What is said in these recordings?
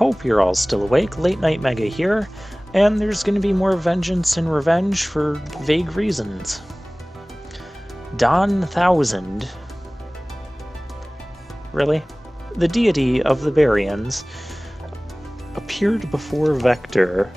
Hope you're all still awake. Late Night Mega here, and there's going to be more vengeance and revenge for vague reasons. Don Thousand. Really? The deity of the Barians appeared before Vector.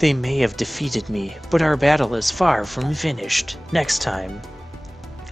They may have defeated me, but our battle is far from finished. Next time,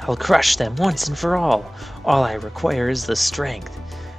I'll crush them once and for all. All I require is the strength.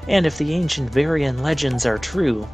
And if the ancient Barian legends are true,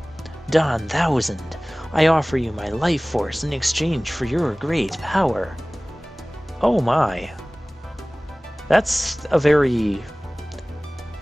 Don Thousand, I offer you my life force in exchange for your great power. Oh my. That's a very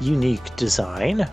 unique design.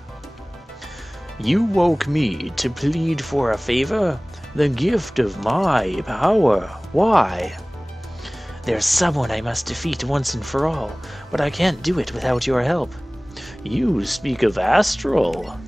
You woke me to plead for a favor? The gift of my power. Why? There's someone I must defeat once and for all, but I can't do it without your help. You speak of Astral.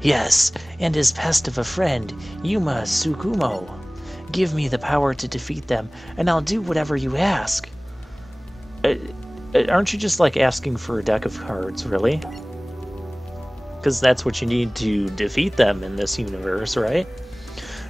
Yes, and his pest of a friend, Yuma Tsukumo. Give me the power to defeat them, and I'll do whatever you ask. Uh, uh aren't you just like asking for a deck of cards, really? Because that's what you need to defeat them in this universe, right?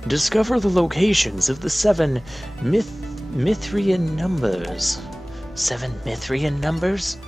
Discover the locations of the seven Myth Mythrian numbers. Seven Mythrian numbers?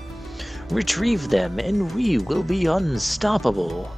Retrieve them, and we will be unstoppable.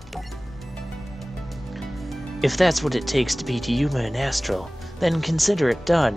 If that's what it takes to beat Yuma and Astral, then consider it done.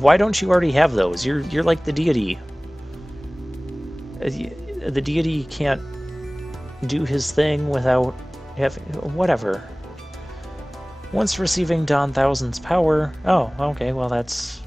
Why don't you already have those? You're you're like the deity. Uh, the deity can't do his thing without having whatever. Once receiving Don Thousand's power... Oh, okay, well that's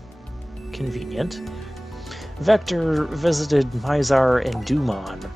convenient. Vector visited Mizar and Dumon.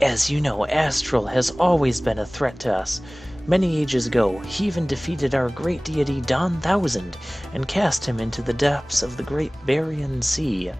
As you know, Astral has always been a threat to us. Many ages ago, he even defeated our great deity Don Thousand and cast him into the depths of the great Barian Sea.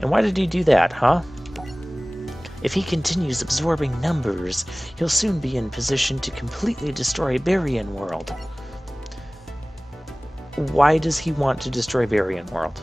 And why did he do that, huh? If he continues absorbing numbers, he'll soon be in position to completely destroy Barian World. Why does he want to destroy Barian World?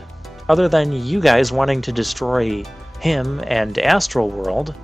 Other than you guys wanting to destroy him and Astral World.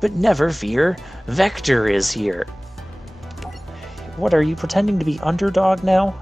But never fear, Vector is here. What, are you pretending to be underdog now?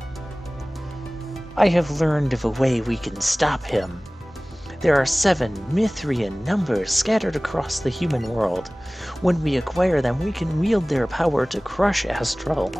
I have learned of a way we can stop him. There are seven Mythrian numbers scattered across the human world. When we acquire them, we can wield their power to crush Astral.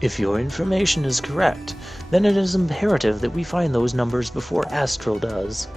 If your information is correct, then it is imperative that we find those numbers before Astral does.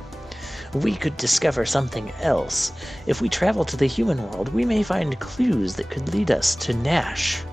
We could discover something else. If we travel to the human world, we may find clues that could lead us to Nash.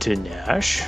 To Nash?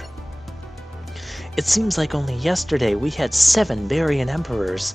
It seems like only yesterday we had seven Barian Emperors.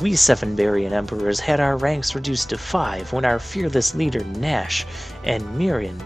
We seven Barian Emperors had our ranks reduced to five when our fearless leader Nash and Mirian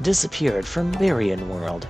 disappeared from Barian World.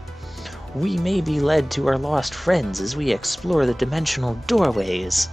We may be led to our lost friends as we explore the dimensional doorways.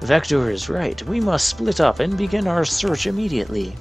Vector is right. We must split up and begin our search immediately.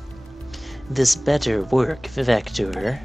This better work, Vector.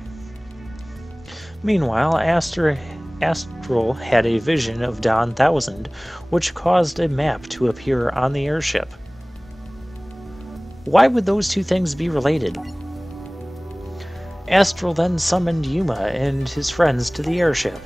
Meanwhile, Aster Astral had a vision of Don Thousand, which caused a map to appear on the airship. Why would those two things be related? Astral then summoned Yuma and his friends to the airship.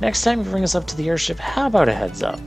Next time you bring us up to the airship, how about a heads up?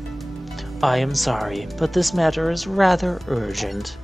I am sorry, but this matter is rather urgent.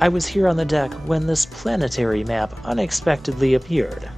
I was here on the deck when this planetary map unexpectedly appeared.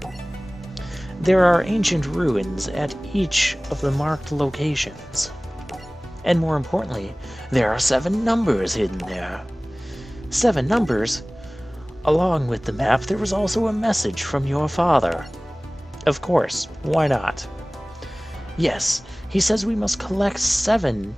There are ancient ruins at each of the marked locations. And more importantly, there are seven numbers hidden there. Seven numbers Along with the map, there was also a message from your father. Of course, why not? Yes, he says we must collect seven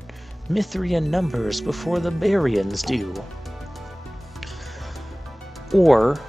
Mythrian numbers before the Barians do. Or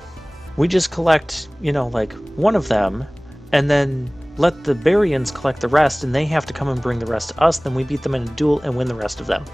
we just collect, you know, like one of them, and then let the Barians collect the rest, and they have to come and bring the rest to us, then we beat them in a duel and win the rest of them.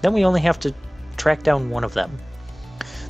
Then we only have to track down one of them.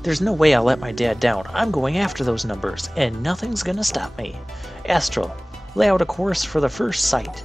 There's no way I'll let my dad down. I'm going after those numbers, and nothing's gonna stop me. Astral, lay out a course for the first site.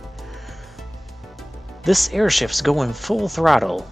This airship's going full throttle.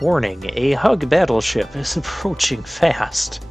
Warning, a Hug battleship is approaching fast.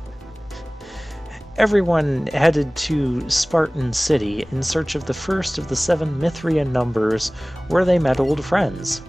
Everyone headed to Spartan City in search of the first of the seven Mythrian numbers where they met old friends.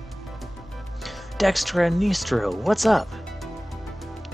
Dextra and Nistro, what's up?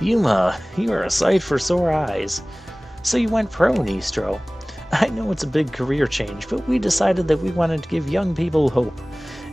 Yuma, you are a sight for sore eyes. So you went pro, Nistro. I know it's a big career change, but we decided that we wanted to give young people hope.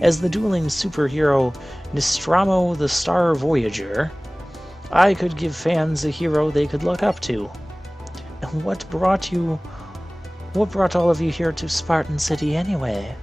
As the dueling superhero Nostromo the Star Voyager, I could give fans a hero they could look up to. And what brought you... What brought all of you here to Spartan City anyway?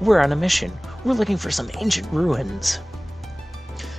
We're on a mission. We're looking for some ancient ruins.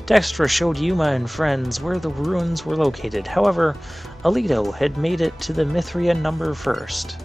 Dextra showed Yuma and friends where the ruins were located. However, Alito had made it to the Mithria number first.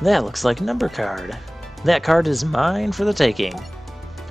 That looks like a number card. That card is mine for the taking.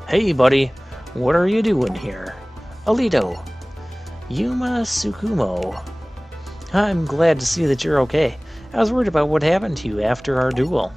Hey, buddy, what are you doing here? Alito. Yuma Tsukumo. I'm glad to see that you're okay. I was worried about what happened to you after our duel.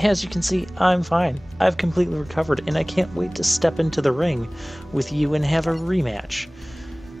As you can see, I'm fine. I've completely recovered, and I can't wait to step into the ring with you and have a rematch.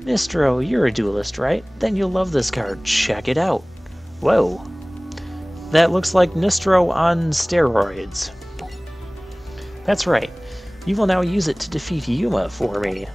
Nistro, you're a duelist, right? Then you'll love this card. Check it out. Whoa, that looks like Nistro on steroids. That's right. You will now use it to defeat Yuma for me.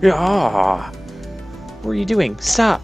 Yeah. What are you doing? Stop!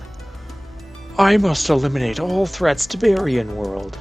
I must eliminate all threats to Barian World.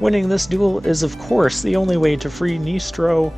Winning this duel is, of course, the only way to free Nistro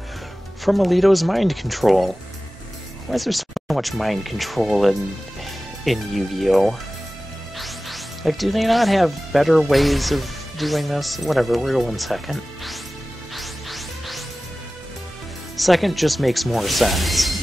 from Alito's mind control. Why is there so much mind control in in Yu-Gi-Oh? Like, do they not have better ways of doing this? Whatever, we're going second. Second just makes more sense.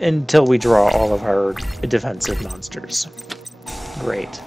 Until we draw all of our defensive monsters. Great.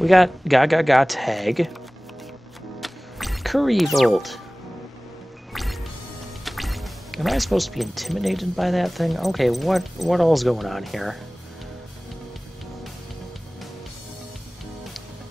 We got Gaga Ga Tag. Curry Volt. Am I supposed to be intimidated by that thing? Okay, what what all's going on here?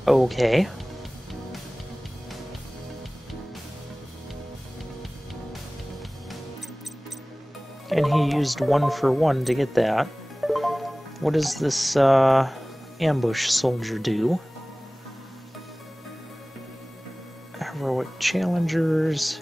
Okay. And he used one for one to get that. What does this uh, ambush soldier do? Heroic challengers.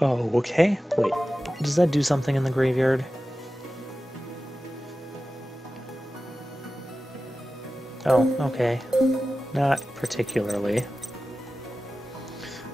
Oh, okay. Wait, does that do something in the graveyard? Oh, okay. Not particularly.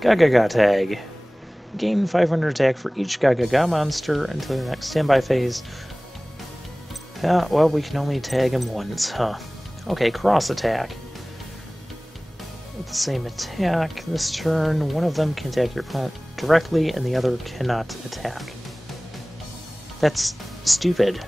Gaga tag. Gain 500 attack for each Gaga monster until your next standby phase. Yeah, well, we can only tag him once, huh? Okay, cross attack. Same attack this turn, one of them can attack your opponent directly and the other cannot attack. That's stupid.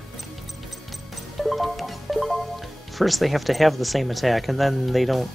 First they have to have the same attack, and then they don't...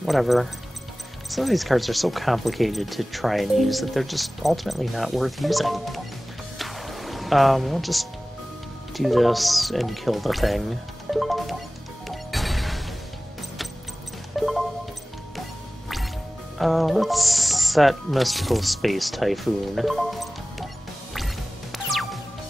Whatever. Some of these cards are so complicated to try and use that they're just ultimately not worth using. Um, we'll just do this and kill the thing. Uh, let's set Mystical Space Typhoon.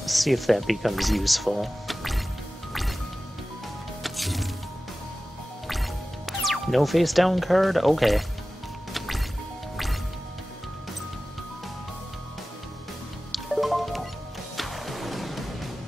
See if that becomes useful. No face down card? Okay.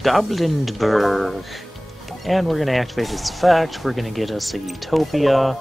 Goblindbergh. And we're going to activate its effect. We're going to get us a Utopia.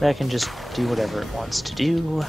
That can just do whatever it wants to do.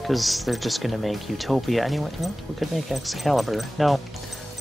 Because they're just going to make Utopia anyway. Well, we could make Excalibur. No,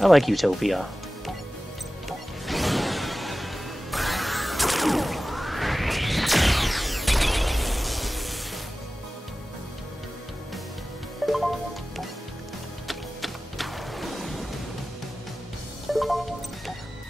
I like Utopia.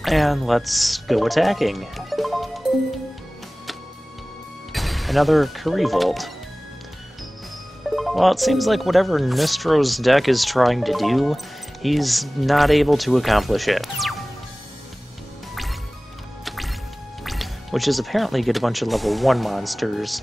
And let's go attacking. Another Volt. Well, it seems like whatever Nistro's deck is trying to do, he's not able to accomplish it. which is apparently get a bunch of level 1 monsters.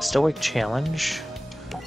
Stoic Challenge.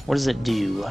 What does it do?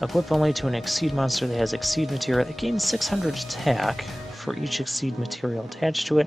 Equip only to an Exceed monster that has Exceed material. It gains 600 attack for each Exceed material attached to it,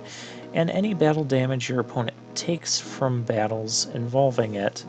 and any battle damage your opponent takes from battles involving it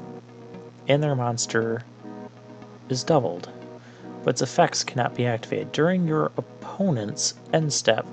and their monster is doubled, but its effects cannot be activated. During your opponent's end step,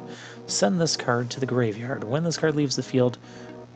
send this card to the graveyard. When this card leaves the field,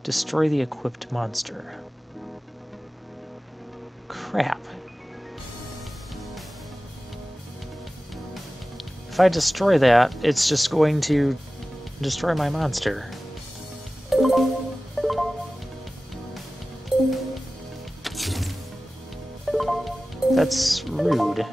destroy the equipped monster. Crap. If I destroy that, it's just going to destroy my monster. That's rude.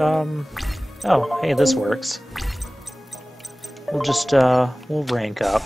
Um, oh, hey, this works. We'll just, uh, we'll rank up.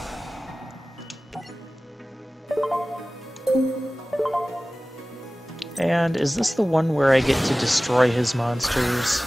And is this the one where I get to destroy his monsters?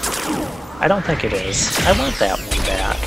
I don't think it is. I want that one back.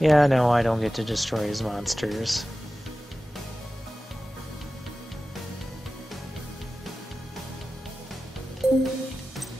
Yeah, no, I don't get to destroy his monsters.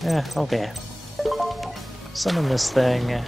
Eh, okay. Summon this thing.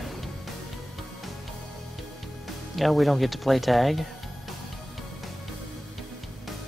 Yeah, we don't get to play tag.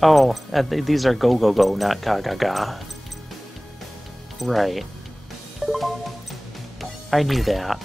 Oh, uh, these are go go go, not ga ga ga. Right. I knew that.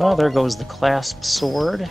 Well, there goes the clasp sword.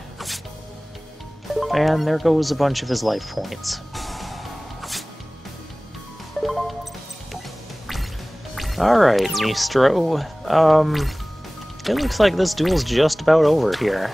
And there goes a bunch of his life points. Alright, Mistro. Um, it looks like this duel's just about over here.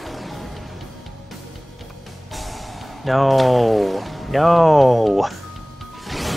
No. No.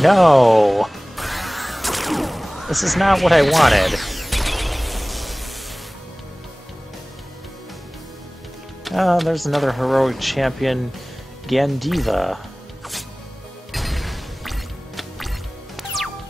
No. This is not what I wanted. Ah, uh, there's another heroic champion, Gandiva.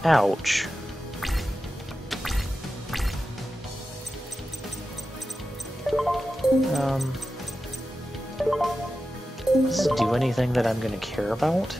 Ouch. Um, does do anything that I'm going to care about?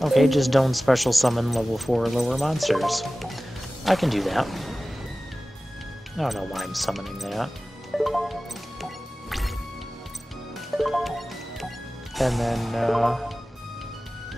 Okay, just don't special summon level 4 lower monsters. I can do that. I don't know why I'm summoning that. And then, uh,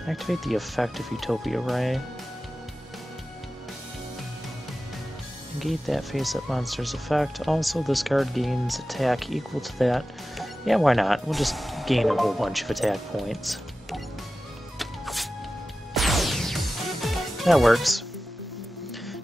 activate the effect of Utopia Ray. Negate that face-up monster's effect. Also, this card gains attack equal to that. Yeah, why not? We'll just gain a whole bunch of attack points. That works.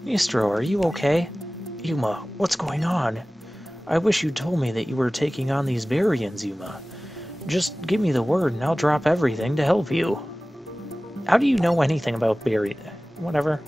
Nistro, are you okay? Yuma, what's going on? I wish you told me that you were taking on these Barians, Yuma. Just give me the word and I'll drop everything to help you. How do you know anything about Barry? Whatever.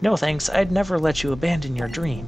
No thanks, I'd never let you abandon your dream.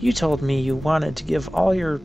You told me you wanted to give all your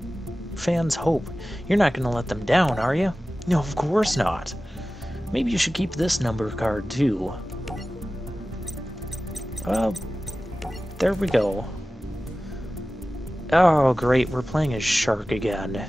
fans hope. You're not going to let them down, are you? No, of course not. Maybe you should keep this number card, too. Well, there we go. Oh, great, we're playing as Shark again.